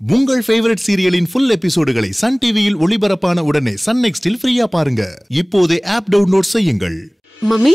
உங்கள் ஃபேவரட் சீரியலின் ஃபுல் எபிசோடுகளை சன் டிவியில் ஒளிபரப்பான உடனே சன் நெக்ஸ்டில் ஃப்ரீயா பாருங்க. இப்போதே ஆப் டவுன்லோட் செய்யுங்கள். மம்மி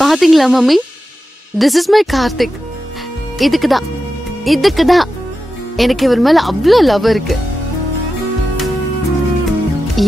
பாத்தீங்களா mummy? This is my Karthik இதுக்கு தான் இதுக்கு தான் எனக்கு இவர் மேல அவ்வளோ லவ் இருக்கு.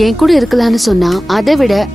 என் கூட இருக்கலாம்னு சொன்னா அதை விட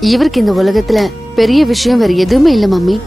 இவருக்கு இந்த உலகத்துல பெரிய விஷயம் வேற எதுவுமே இல்ல மம்மி.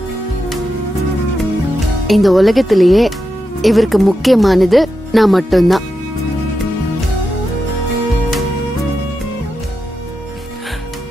இந்த உலகத்திலேயே இவருக்கு முக்கியமானது நான் மட்டும்தான்.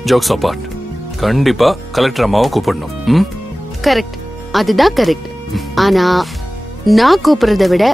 ஜோக்ஸ் அப்பார்ட் கண்டிப்பா கலெக்டர் அம்மாவை கூப்பிடணும். கரெக்ட் அதுதான் கரெக்ட் ஆனா நான் கூப்பிடுறத விட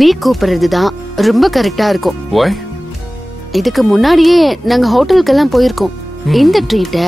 நீ கூப்பிடுறது தான் ரொம்ப கரெக்டா இருக்கும். இதுக்கு முன்னாடியே நாங்க ஹோட்டலுக்கெல்லாம் போயிருக்கோம். இந்த ட்ரீட்ட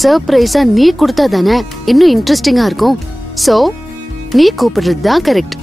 சர்ப்ரைஸா நீ கொடுத்தா தானே இன்னும் இன்ட்ரெஸ்டிங்கா இருக்கும். சோ நீ கூப்பிடுறது தான் கரெக்ட்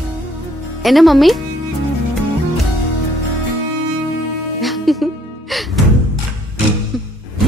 என்ன மம்மி?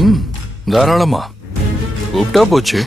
ம் தாராளமா. கூப்பிட்டா போச்சு.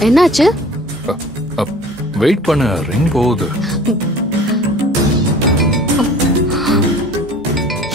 என்னாச்சு? வெயிட் பண்ண ரிங் போகுது.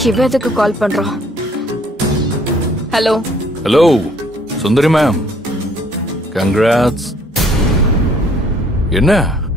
இவ எதுக்கு கால் பண்றான் hello hello Sundari ma'am congrats என்ன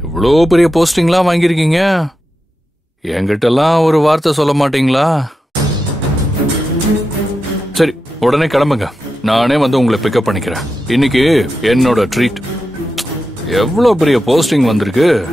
இவ்வளோ பெரிய போஸ்டிங்லாம் வாங்கியிருக்கீங்க? என்கிட்டலாம் ஒரு வார்த்தை சொல்ல மாட்டீங்களா? சரி உடனே கிளம்புங்க. நானே வந்து உங்களை பிக்கப் பண்ணிக்கிறேன். இன்னைக்கு என்னோட ட்ரீட் எவ்வளோ பெரிய போஸ்டிங் வந்திருக்கு?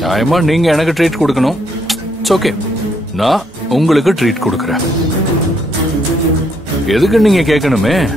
நியாயமா நீங்க எனக்கு ட்ரீட் கொடுக்கணும். இட்ஸ் ஓகே நான் உங்களுக்கு ட்ரீட் கொடுக்குறேன். எதுக்கு நீங்க கேட்கணுமே?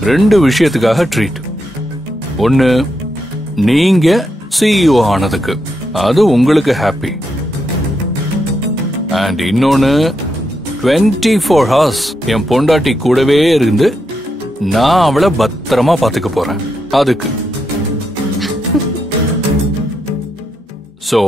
ரெண்டு விஷயத்துக்காக ட்ரீட் ஒன்னு நீங்க சிஇஓ ஆனதுக்கு. அது உங்களுக்கு ஹாப்பி அண்ட் இன்னொன்னு டுவெண்ட்டி ஃபோர் ஹவர்ஸ் என் பொண்டாட்டி கூடவே இருந்து நான் அவளை பத்திரமா பாத்துக்க போறேன். அதுக்கு. சோ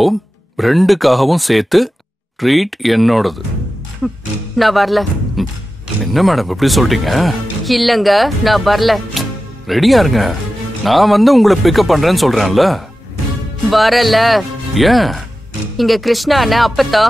ரெண்டுக்காகவும் சேர்த்து ட்ரீட் என்னோடது. நான் வரல. என்ன மேடம் இப்படி சொல்லிட்டீங்க இல்லங்க நான் வரல. ரெடியா இருங்க. நான் வந்து உங்களை பிக்கப் பண்றேன்னு சொல்றேன்ல. வரல. ஏன்? இங்க கிருஷ்ணா அண்ணன் அப்பத்தா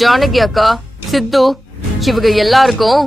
ஜானகி அக்கா சித்து இவங்க எல்லாருக்கும்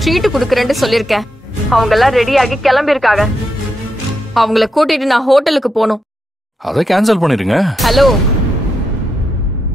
ட்ரீட் குடுக்கறேன்னு சொல்லிருக்கேன் அவங்க எல்லாம் ரெடி ஆகி கிளம்பி இருக்காங்க அவங்கள கூட்டிட்டு நான் ஹோட்டலுக்கு போகணும். அதை கேன்சல் பண்ணிருங்க. ஹலோ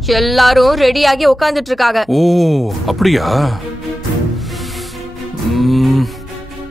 எல்லாரும் ரெடி ஆகி உட்காந்துட்டு இருக்காங்க ஓ அப்படியா? ம்,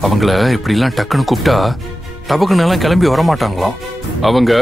அவங்கள இப்படிலாம் டக்குன்னு கூப்பிட்டா டபக்குன்னு எல்லாம் கிளம்பி வர மாட்டாங்களாம் அவங்க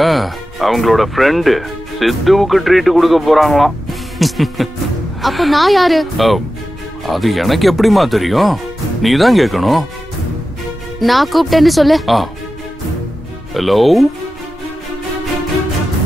அவங்களோட ஃப்ரெண்டு சித்துவுக்கு ட்ரீட் கொடுக்க போறாங்களாம். அப்போ நான் யாரு? ஓ, அது எனக்கு எப்படிமா தெரியும்? நீ தான் கேட்கணும். நான் கூப்பிட்டேன்னு சொல்லு. ஆ. Hello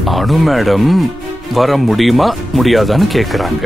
Anu madam. வர முடியுமா முடியாதான்னு கேக்குறாங்க.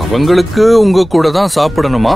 அவங்களுக்கு உங்க கூட தான் சாப்பிடணுமா?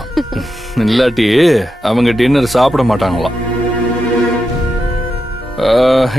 இல்லாட்டி அவங்க டின்னர் சாப்பிட மாட்டாங்களாம்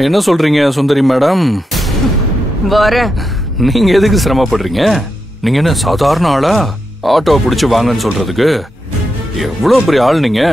என்ன சொல்றீங்க சுந்தரி மேடம்? வரேன். நீங்க எதுக்கு சிரமப்படுறீங்க? நீங்க என்ன சாதாரண ஆளா? ஆட்டோவை பிடிச்சு வாங்கன்னு சொல்றதுக்கு? எவ்வளவு பெரிய ஆள் நீங்க?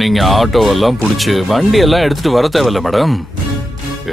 நீங்க ஆட்டோவெல்லாம் பிடிச்சு வண்டி எல்லாம் எடுத்துட்டு வர தேவையில்ல மேடம்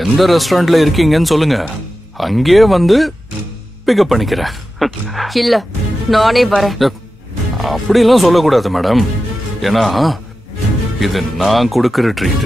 எந்த ரெஸ்டாரண்ட்ல இருக்கீங்கன்னு சொல்லுங்க. அங்கேயே வந்து பிக்கப் பண்ணிக்கிறேன். இல்ல நானே வரேன். அப்படிலாம் சொல்லக்கூடாது மேடம் ஏன்னா இது நான் கொடுக்கிற ட்ரீட்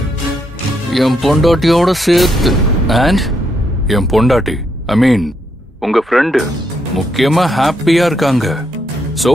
என் பொண்டாட்டியோட சேர்த்து. அண்ட் என் பொண்டாட்டி ஐ மீன் உங்க ஃப்ரெண்டு முக்கியமா ஹாப்பியா இருக்காங்க. சோ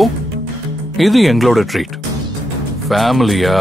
இது எங்களோட ட்ரீட் ஃபேமிலியா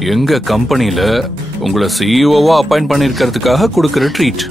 எங்க கம்பெனில உங்களை சிஇஓவா அப்பாயிண்ட் பண்ணிருக்கிறதுக்காக கொடுக்கிற ட்ரீட்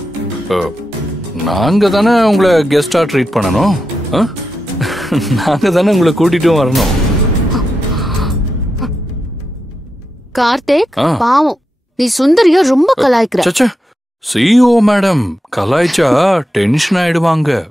நாங்க தானே உங்களை கெஸ்டா ட்ரீட் பண்ணணும்? ஆ? நாங்க தானே உங்களை கூட்டிட்டும் வரணும். கார்த்திக் ஆ. பாவம். நீ சுந்தரிய ரொம்ப கலாய்க்கிற. சிஇஓ மேடம் கலாய்ச்சா டென்ஷன் ஆயிடுவாங்க.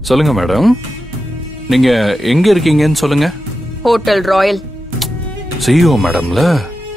சொல்லுங்க மேடம் நீங்க எங்க இருக்கீங்கன்னு சொல்லுங்க. ஹோட்டல் ராயல் சிஓ மேடம்ல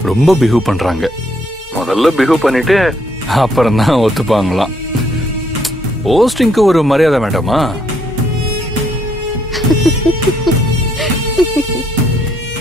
ரொம்ப பிஹேவ் பண்றாங்க. முதல்ல பிஹேவ் பண்ணிட்டு அப்புறம் தான் ஒத்துப்பாங்களாம். போஸ்டிங்க்கு ஒரு மரியாதை வேண்டாமா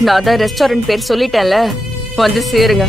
நான் தான் ரெஸ்டாரண்ட் பேர் சொல்லிட்டேன்ல வந்து சேருங்க.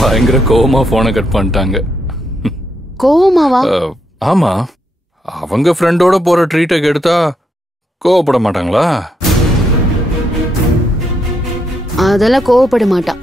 பயங்கர கோவமா போனை கட் பண்ணிட்டாங்க. கோவமாவா? ஆமா. அவங்க ஃப்ரெண்டோட போற ட்ரீட்டை கெடுத்தா கோவப்பட மாட்டாங்களா? அதெல்லாம் கோவப்பட மாட்டா.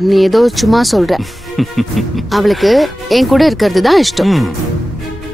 நீ ஏதோ சும்மா சொல்ற. அவளுக்கு என் கூட இருக்கிறது தான் இஷ்டம்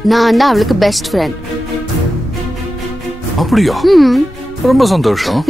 நான் தான் அவளுக்கு பெஸ்ட் ஃப்ரெண்ட் அப்படியா? ரொம்ப சந்தோஷம்.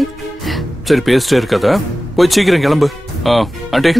சரி பேசிட்டே இருக்காத போய் சீக்கிரம் கிளம்பு. ஆ, ஆண்டி.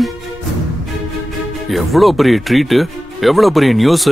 எவ்வளவு பெரிய ட்ரீட் எவ்வளவு பெரிய நியூஸ்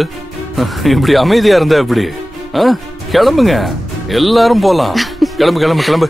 இப்படி அமைதியா இருந்தா எப்படி? ஆ, கிளம்புங்க. எல்லாரும் போலாம். கிளம்பு கிளம்பு கிளம்பு.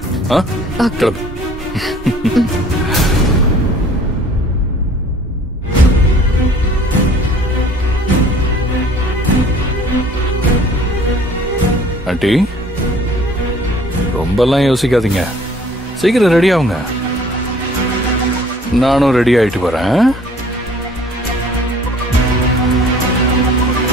கிளம்பு. ஆண்டி ரொம்பலாம் யோசிக்காதீங்க. சீக்கிரம் ரெடி ஆகுங்க நானும் ரெடி ஆயிட்டு வரேன்.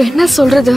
இப்ப என்ன சொல்றது?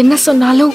என்ன சொன்னாலும்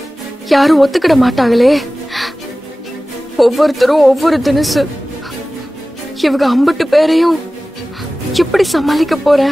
யாரும் ஒத்துக்கிட மாட்டாங்களே. ஒவ்வொருத்தரும் ஒவ்வொரு தினசு இவங்க அம்பட்டு பேரையும் எப்படி சமாளிக்க போற?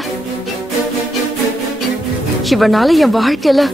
இவனால என் வாழ்க்கையில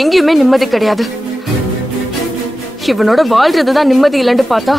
எங்கேயுமே நிம்மதி கிடையாது. இவனோட வாழ்றதுதான் நிம்மதி இல்லைன்னு பார்த்தா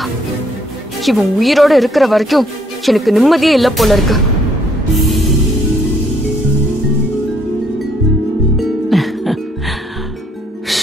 இவன் உயிரோட இருக்கிற வரைக்கும் எனக்கு நிம்மதியே இல்ல போல இருக்கு.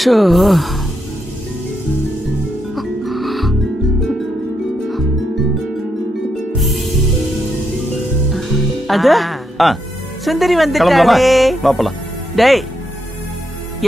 ஷோ அது? ஆ. சுந்தரி வந்துட்டாளே. வாப்பலாம் டேய்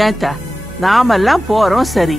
ஏன்டா? நாமெல்லாம் போறோம் சரி.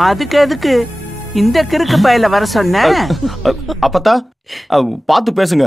அதுக்கு எதுக்கு? இந்த கிறுக்கு பயல வர சொன்ன? அப்பத்தா அ, பார்த்து பேசுங்க.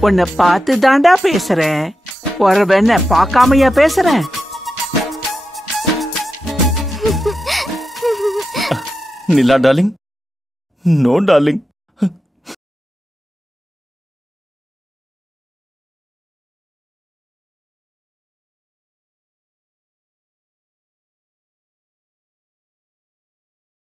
உன்னை பார்த்து தாண்டா பேசுறேன் போறவன பார்க்காமையா பேசுறேன்? नीला डार्लिंग? No darling.